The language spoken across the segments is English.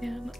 Man,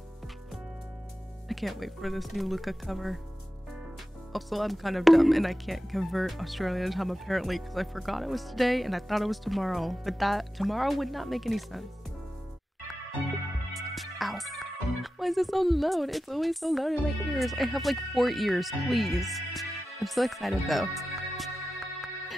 I can't wait for this new Luca cover. Also, I'm kind of dumb and I can't convert Australian time apparently because I forgot it was today and I thought it was tomorrow. But that tomorrow would not make any sense. Ow. Why is it so loud? It's always so loud in my ears. I have like four ears, please. I'm so excited though.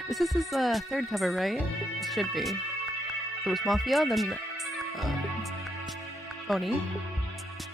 This is his uh, third cover, right? It should be. There was Mafia, then Phony,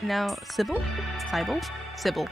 now Sibyl? Sibyl? Sibyl.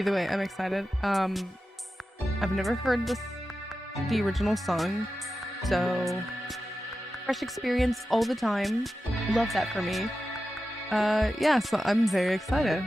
Either way, I'm excited. Um, I've never heard this, the original song, so fresh experience all the time. Love that for me. Uh, yeah, so I'm very excited.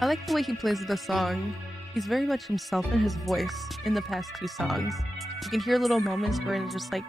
I like the way he plays the song. He's very much himself in his voice in the past two songs. You can hear little moments where it's just like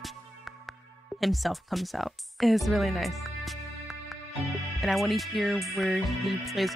himself comes out. It's really nice. And I want to hear where he plays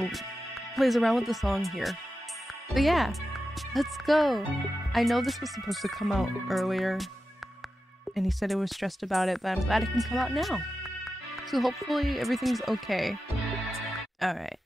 plays around with the song here. But yeah, let's go. I know this was supposed to come out earlier, and he said he was stressed about it, but I'm glad it can come out now. So hopefully everything's okay. Alright.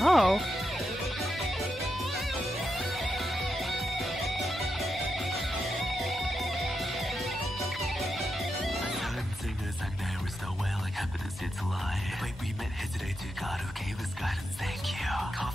Oh.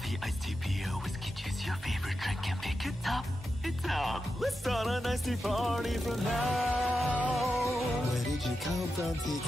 Coffee, iced tea, beer, whiskey, choose your favorite drink and pick it up. It's up. Let's start a nice tea party from now. Where did you come from today?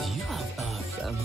Do you have a family?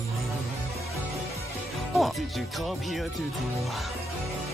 What did you come here to do?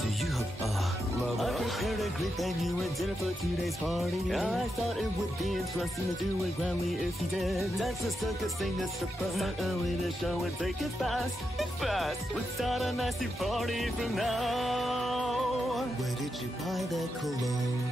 Do you have a lover? I prepared a great venue and dinner for today's party. I thought it would be interesting to do it grandly if you did. Dance a circus, sing a stripper, start early to show and take it fast. Fast. Let's start a nasty party from now. Where did you buy that cologne?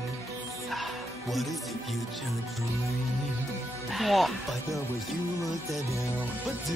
What is your future dream? What? I know where you look at now, but do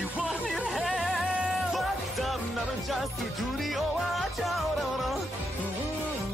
You want me to have? Fucked 나는 just 둘이 오와져라.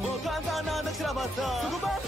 뭐가 나는 지나봤다. 수고반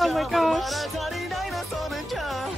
Oh my gosh. 자리 나이는 쏘는 자.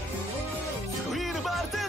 수위를 받든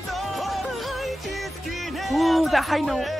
Ooh, that high note.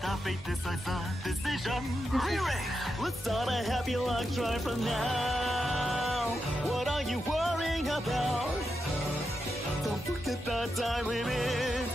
That fate decides the decision. Re-ring. Let's start a happy luck drive from now. What are you worrying about? Don't forget that time limit.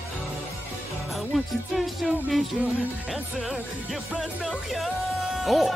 I want you to show me your answer. Your friends know you. Oh.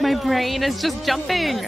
My brain is just jumping.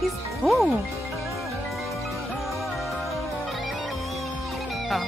He's oh. Oh.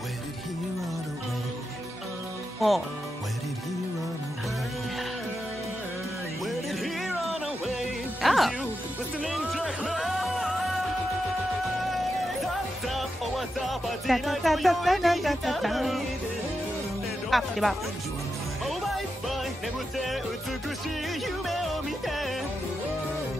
Where did he run away? Oh. Where did he 眠って美しい夢を見て。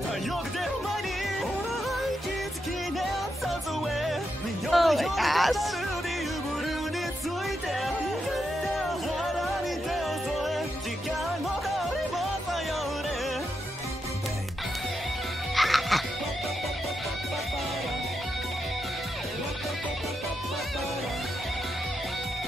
太陽が出る前に。俺は息づきねんさぞえ。身を寄せるリブルについて。腹に手を添え時間も香りも迷うね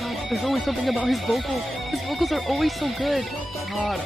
God, there's always something about his vocals. His vocals are always so good. God.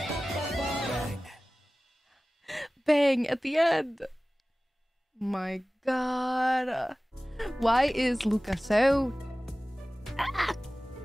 bang at the end. My god. Why is Luca so ah!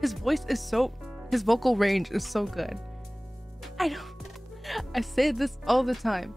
his voice is so his vocal range is so good. I don't I say this all the time.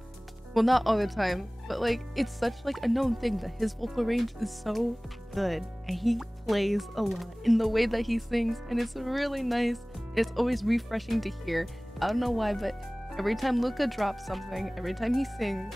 Well, not all the time, but like it's such like a known thing that his vocal range is so good and he plays a lot in the way that he sings and it's really nice. It's always refreshing to hear. I don't know why, but every time Luca drops something, every time he sings,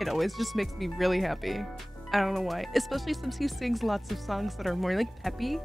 it always just makes me really happy. I don't know why, especially since he sings lots of songs that are more like peppy.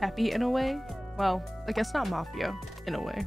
Peppy in a way. Well, I guess not Mafia in a way.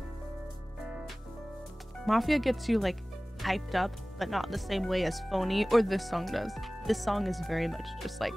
Mafia gets you like hyped up, but not the same way as Phony or this song does. This song is very much just like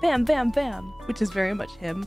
bam, bam, bam, which is very much him.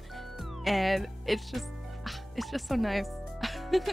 And it's just, it's just so nice. this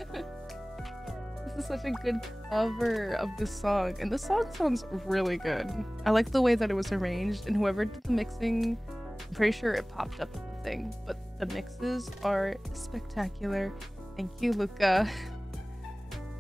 is such a good cover of this song. And this song sounds really good. I like the way that it was arranged and whoever did the mixing, I'm pretty sure it popped up the thing, but the mixes are spectacular. Thank you, Luca.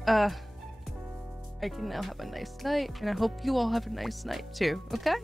Uh, I can now have a nice night, and I hope you all have a nice night too, okay?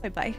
Bye bye.